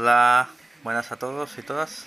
Hola, buenas a todos y todas.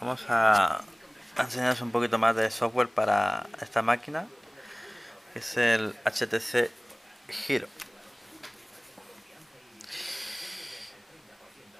Vamos a enseñaros un poquito más de software para esta máquina, que es el HTC Giro.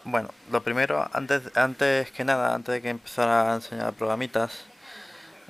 Bueno, lo primero, antes, antes que nada, antes de que empezara a enseñar programitas,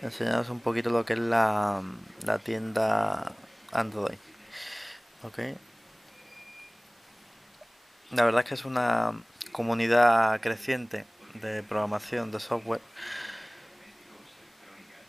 enseñaros un poquito lo que es la, la tienda Android. ¿Ok? La verdad es que es una comunidad creciente de programación de software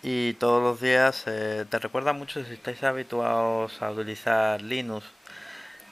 y todos los días eh, te recuerda mucho si estáis habituados a utilizar Linux,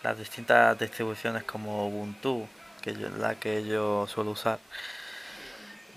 las distintas distribuciones como Ubuntu, que es la que yo suelo usar,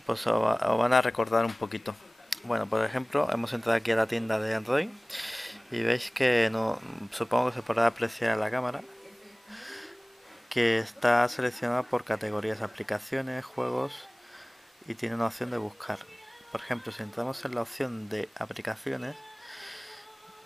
pues os, van a recordar un poquito. Bueno, por ejemplo, hemos entrado aquí a la tienda de Android y veis que no supongo que se podrá apreciar la cámara que está seleccionada por categorías aplicaciones, juegos y tiene una opción de buscar. Por ejemplo, si entramos en la opción de aplicaciones,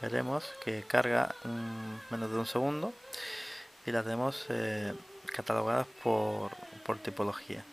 veremos que carga menos de un segundo y las tenemos eh, catalogadas por, por tipología.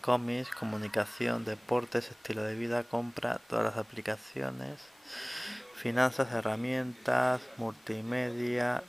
Cómics, comunicación, deportes, estilo de vida, compra, todas las aplicaciones, finanzas, herramientas, multimedia,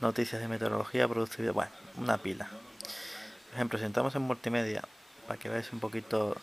noticias de meteorología, productividad, bueno, una pila. Por ejemplo, si entramos en multimedia, para que veáis un poquito,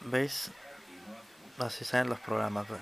veis, así salen los programas. Por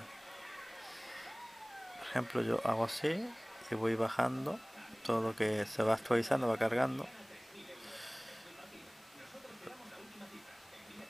ejemplo, yo hago así y voy bajando todo lo que se va actualizando, va cargando.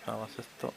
Vamos esto.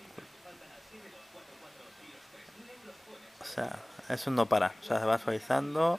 O sea, eso no para. O sea, se va actualizando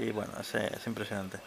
y bueno, es, es impresionante.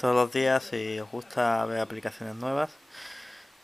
Todos los días, si os gusta ver aplicaciones nuevas,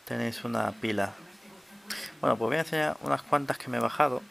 tenéis una pila. Bueno, pues voy a enseñar unas cuantas que me he bajado.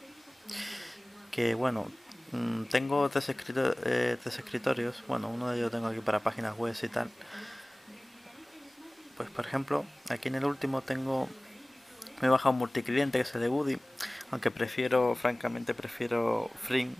Que bueno, mm, tengo tres, eh, tres escritorios. Bueno, uno de ellos tengo aquí para páginas web y tal. Pues por ejemplo, aquí en el último tengo me he bajado un multicliente que es el de Woody, aunque prefiero, francamente, prefiero Fring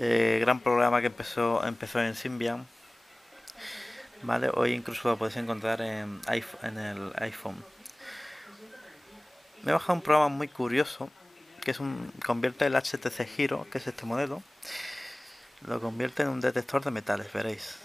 eh, gran programa que empezó, empezó en Symbian. ¿Vale? Hoy incluso lo podéis encontrar en, el iPhone. Me he bajado un programa muy curioso que es un convierte el HTC Giro, que es este modelo, lo convierte en un detector de metales, veréis.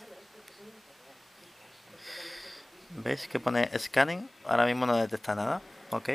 ¿Veis que pone scanning? Ahora mismo no detecta nada, ¿ok?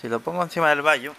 Si lo pongo encima del vallo,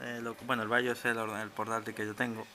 eh, bueno, el vallo es el, el portátil que yo tengo,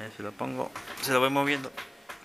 eh, si lo pongo, se lo voy moviendo,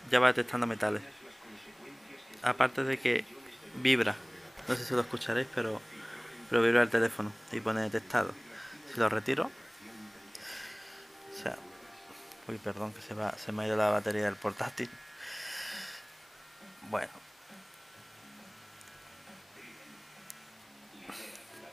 ya va detectando metales. Aparte de que vibra, no sé si lo escucharéis, pero, pero vibra el teléfono y pone detectado. Si lo retiro, o sea, uy, perdón que se, va, se me ha ido la batería del portátil. Bueno,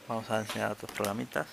vamos a enseñar otros programitas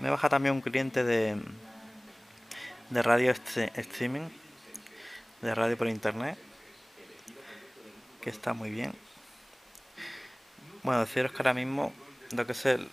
me baja también un cliente de, de radio streaming, de radio por internet, que está muy bien. Bueno, deciros que ahora mismo lo que es el,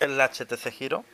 el HTC Giro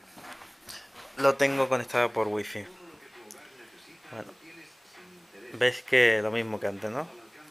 lo tengo conectado por wifi. Bueno, veis que lo mismo que antes, ¿no?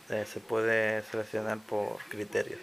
Eh, se puede seleccionar por criterios.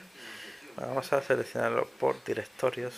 vamos a seleccionarlo por directorios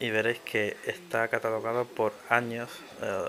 y veréis que está catalogado por años, eh,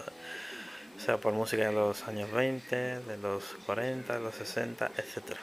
o sea, por música de los años 20, de los 40, de los 60, etc.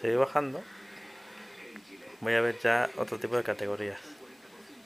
Seguir bajando, voy a ver ya otro tipo de categorías,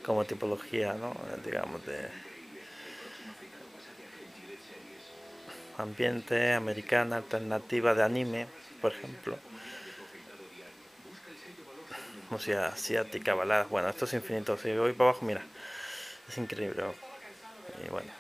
como tipología, ¿no? digamos, de ambiente, americana, alternativa, de anime, por ejemplo música asiática, baladas, bueno, esto es infinito, si voy para abajo, mira, es increíble. Y bueno,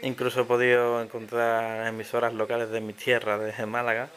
incluso he podido encontrar emisoras locales de mi tierra, desde Málaga,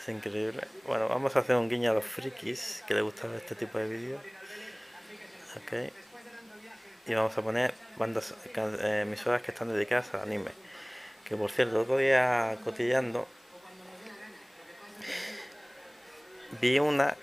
es increíble. Bueno, vamos a hacer un guiño a los frikis que les gusta este tipo de vídeos. Ok. Y vamos a poner bandas, eh, emisoras que están dedicadas al anime. Que por cierto, otro día cotillando vi una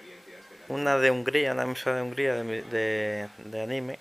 una de Hungría, una emisora de Hungría de, anime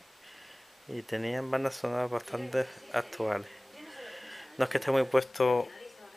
y tenían bandas sonoras bastante actuales. No es que esté muy puesto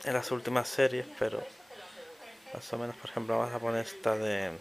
en las últimas series, pero más o menos, por ejemplo, vamos a poner esta de...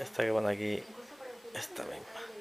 Esta que pone aquí, esta misma.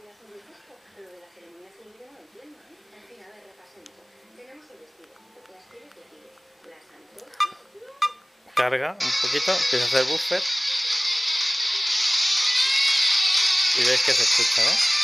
Carga un poquito, empieza a hacer buffer y veis que se escucha, ¿no?